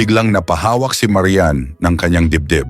Biglang napahawak si Marian ng kanyang dibdib.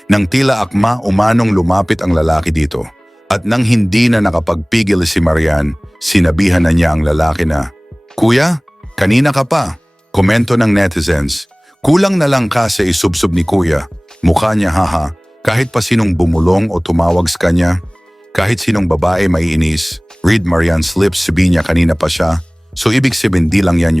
Nang tila akma umanong lumapit ang lalaki dito. At nang hindi na nakapagpigil si Marian, sinabihan na niya ang lalaki na, Kuya, kanina ka pa. Komento ng netizens. Kulang na lang ka sa isubsob ni Kuya. Mukha niya haha. Kahit pa sinong bumulong o tumawag sa kanya, kahit sinong babae maiinis, read Marian's lips, sabi niya kanina pa siya. So ibig sabihin di lang yan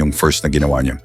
yung first na ginawa niya.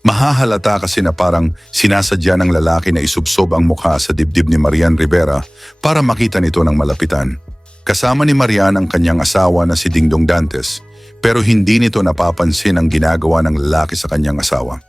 Mahahalata kasi na parang sinasadya ng lalaki na isubsob ang mukha sa dibdib ni Marian Rivera para makita nito ng malapitan. Kasama ni Marian ang kanyang asawa na si Dingdong Dantes pero hindi nito napapansin ang ginagawa ng lalaki sa kanyang asawa.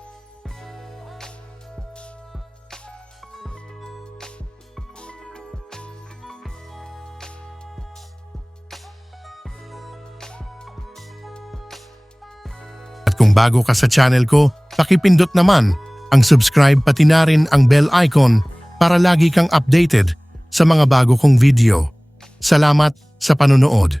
Kung bago ka sa channel ko, pakipindot naman ang subscribe pati na rin ang bell icon para lagi kang updated sa mga bago kong video. Salamat sa panonood.